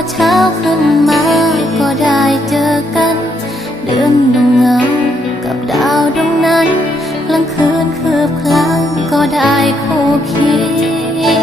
พอเช้าขึ้นมาก็ได้เจอกัน เดือนดวงเงากับดาวดวงนั้นกลางคืนคืบคลานก็ได้คู่เคียง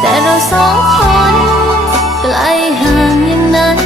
แต่เราสองคนไกลห่างอย่างนั้น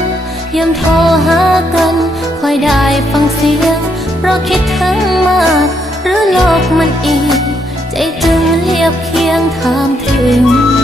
ยังโทรหากันคอยได้ฟังเสียง เพราะคิดถึงมาก หรือโลกมันอีก ใจจึงเรียบเคียงถามถึง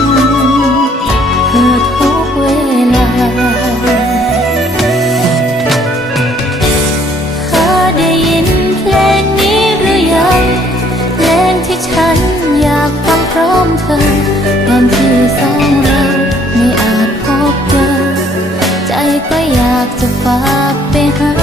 จะฝากไปหา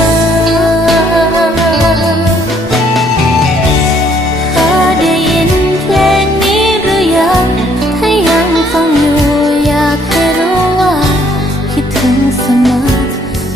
เธอได้ยินเพลงนี้หรือยัง ถ้ายังฟังอยู่อยากให้รู้ว่า คิดถึงเสมอ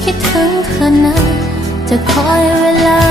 คิดถึงเธอนะ จะคอยเวลา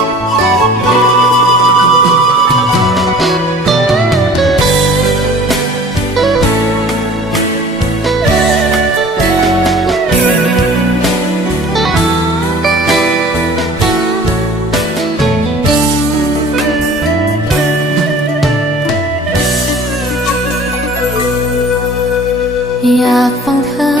ากฟังเธอ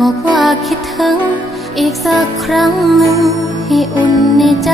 บอกว่าคิดถึง อีกสักครั้งหนึ่งให้อุ่นในใจ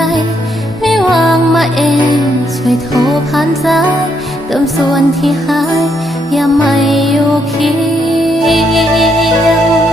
ไม่วางมาเอง ช่วยโทรผ่านสาย เติมส่วนที่หาย อย่าไม่อยู่เคีย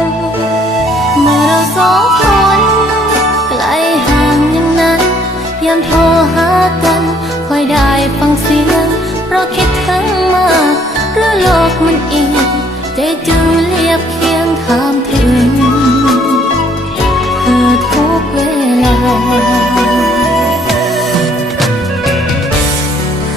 งเมื่อเราสองคนไกลห่างอย่างนั้นยังโทรหากันคอยได้ฟังเสียง เพราะคิดถึงมากหรือโลกมันอีก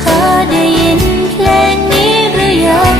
เธอได้ยินเพลงนี้หรือยัง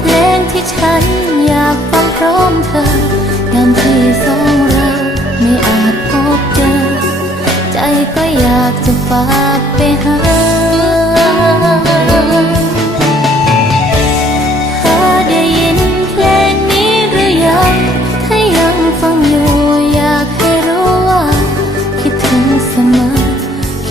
เพลงที่ฉันอยากฟังพร้อมเธอยามที่สองเราไม่อาจพบเจอ ใจก็อยากจะฝากไปหา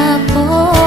คิ